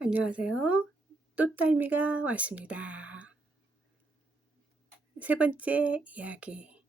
안녕하세요. 또딸미가 왔습니다. 세 번째 이야기.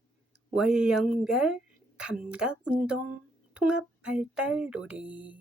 월령별 감각 운동 통합 발달 놀이.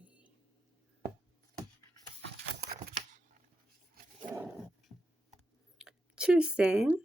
출생,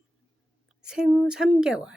생후 3개월,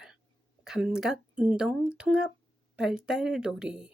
감각 운동 통합 발달 놀이.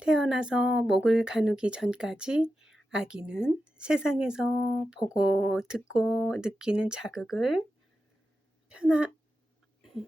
태어나서 목을 가누기 전까지 아기는 세상에서 보고 듣고 느끼는 자극을 편하,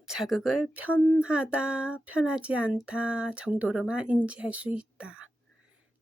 자극을 편하다, 편하지 않다 정도로만 인지할 수 있다.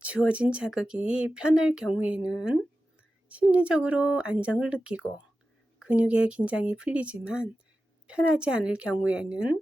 주어진 자극이 편할 경우에는 심리적으로 안정을 느끼고 근육의 긴장이 풀리지만 편하지 않을 경우에는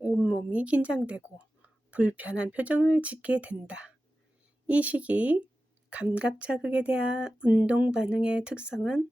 온몸이 긴장되고 불편한 표정을 짓게 된다. 이 시기 감각 자극에 대한 운동 반응의 특성은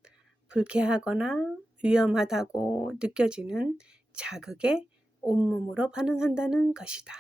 불쾌하거나 위험하다고 느껴지는 자극에 온몸으로 반응한다는 것이다.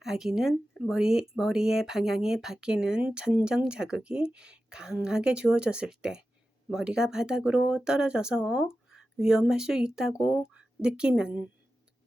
아기는 머리, 머리의 방향이 바뀌는 전정 자극이 강하게 주어졌을 때 머리가 바닥으로 떨어져서 위험할 수 있다고 느끼면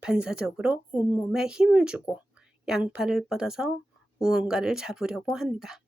반사적으로 온몸에 힘을 주고 양팔을 뻗어서 무언가를 잡으려고 한다.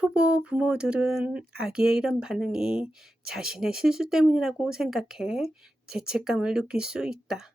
초보 부모들은 아기의 이런 반응이 자신의 실수 때문이라고 생각해 죄책감을 느낄 수 있다.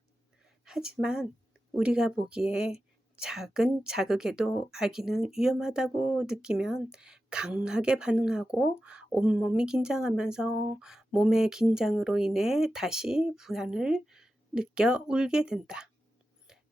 하지만 우리가 보기에 작은 자극에도 아기는 위험하다고 느끼면 강하게 반응하고 온몸이 긴장하면서 몸의 긴장으로 인해 다시 불안을 느껴 울게 된다.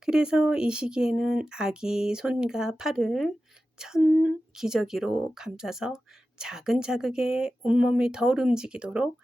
그래서 이 시기에는 아기 손과 팔을 천 기저귀로 감싸서 작은 자극에 온몸이 덜 움직이도록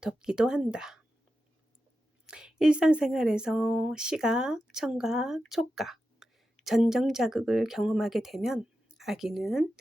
덮기도 한다. 일상생활에서 시각, 청각, 촉각, 전정 자극을 경험하게 되면 아기는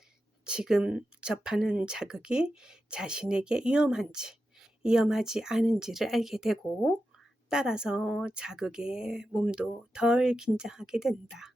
지금 접하는 자극이 자신에게 위험한지, 위험하지 않은지를 알게 되고 따라서 자극에 몸도 덜 긴장하게 된다.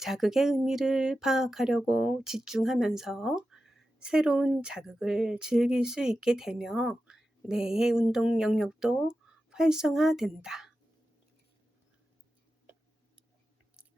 자극의 의미를 파악하려고 집중하면서 새로운 자극을 즐길 수 있게 되며 뇌의 운동 영역도 활성화된다.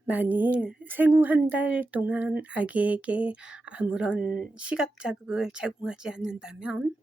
만일 생후 한 달 동안 아기에게 아무런 시각 자극을 제공하지 않는다면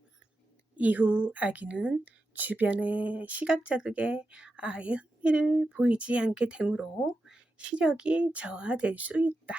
이후 아기는 주변의 시각 자극에 아예 흥미를 보이지 않게 되므로 시력이 저하될 수 있다.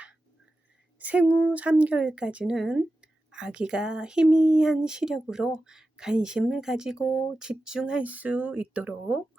생후 3개월까지는 아기가 희미한 시력으로 관심을 가지고 집중할 수 있도록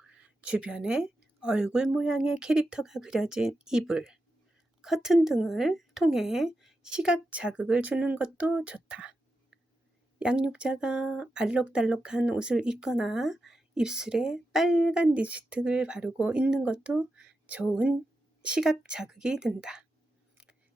주변에 얼굴 모양의 캐릭터가 그려진 이불, 커튼 등을 통해 시각 자극을 주는 것도 좋다. 양육자가 알록달록한 옷을 입거나 입술에 빨간 립스틱을 바르고 있는 것도 좋은 시각 자극이 된다.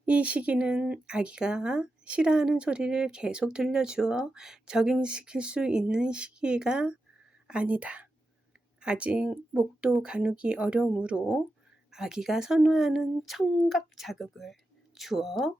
이 시기는 아기가 싫어하는 소리를 계속 들려주어 적응시킬 수 있는 시기가 아니다. 아직 목도 가누기 어려우므로 아기가 선호하는 청각 자극을 주어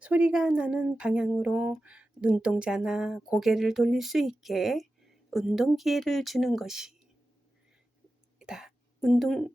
소리가 나는 방향으로 눈동자나 고개를 돌릴 수 있게 운동 기회를 주는 것이 다 운동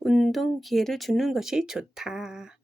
운동 기회를 주는 것이 좋다.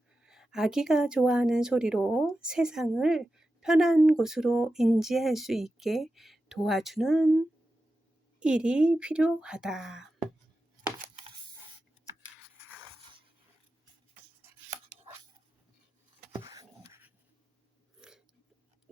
아기가 좋아하는 소리로 세상을 편한 곳으로 인지할 수 있게 도와주는 일이 필요하다.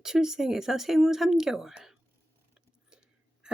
출생에서 생후 3개월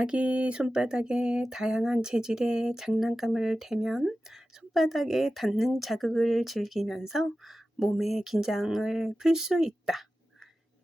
아기 손바닥에 다양한 재질의 장난감을 대면 손바닥에 닿는 자극을 즐기면서 몸의 긴장을 풀 수 있다.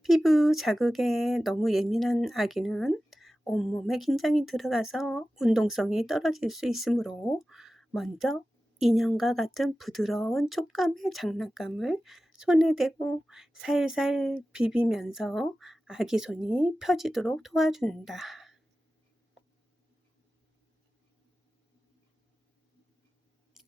피부 자극에 너무 예민한 아기는 온몸에 긴장이 들어가서 운동성이 떨어질 수 있으므로 먼저 인형과 같은 부드러운 촉감의 장난감을 손에 대고 살살 비비면서 아기 손이 펴지도록 도와준다.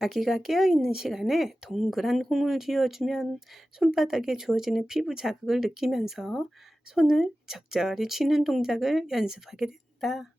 아기가 깨어있는 시간에 동그란 공을 쥐어주면 손바닥에 주어지는 피부 자극을 느끼면서 손을 적절히 쥐는 동작을 연습하게 된다.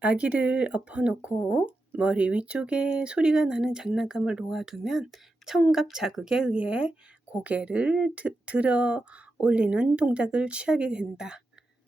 아기를 엎어놓고 머리 위쪽에 소리가 나는 장난감을 놓아두면 청각 자극에 의해 고개를 드, 들어 올리는 동작을 취하게 된다.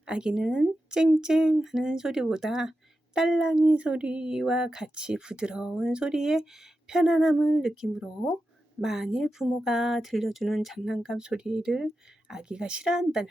아기는 쨍쨍 하는 소리보다 딸랑이 소리와 같이 부드러운 소리에 편안함을 느끼므로 만일 부모가 들려주는 장난감 소리를 아기가 싫어한다면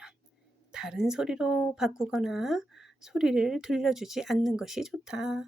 다른 소리로 바꾸거나 소리를 들려주지 않는 것이 좋다.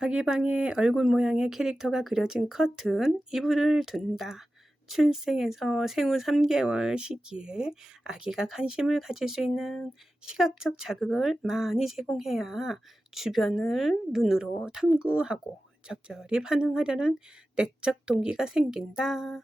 아기 방에 얼굴 모양의 캐릭터가 그려진 커튼, 이불을 둔다. 출생에서 생후 3개월 시기에 아기가 관심을 가질 수 있는 시각적 자극을 많이 제공해야 주변을 눈으로 탐구하고 적절히 반응하려는 내적 동기가 생긴다.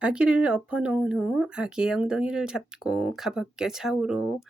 아기를 엎어놓은 후 아기의 엉덩이를 잡고 가볍게 좌우로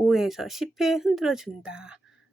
5에서 10회 흔들어 준다.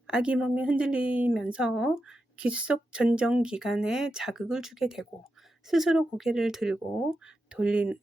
아기 몸이 흔들리면서 귓속 전정 기관에 자극을 주게 되고 스스로 고개를 들고 돌린,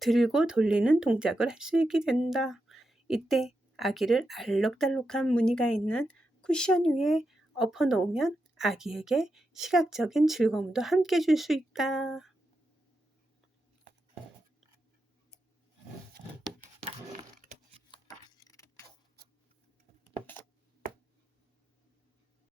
들고 돌리는 동작을 할 수 있게 된다. 이때 아기를 알록달록한 무늬가 있는 쿠션 위에 엎어 놓으면 아기에게 시각적인 즐거움도 함께 줄 수 있다.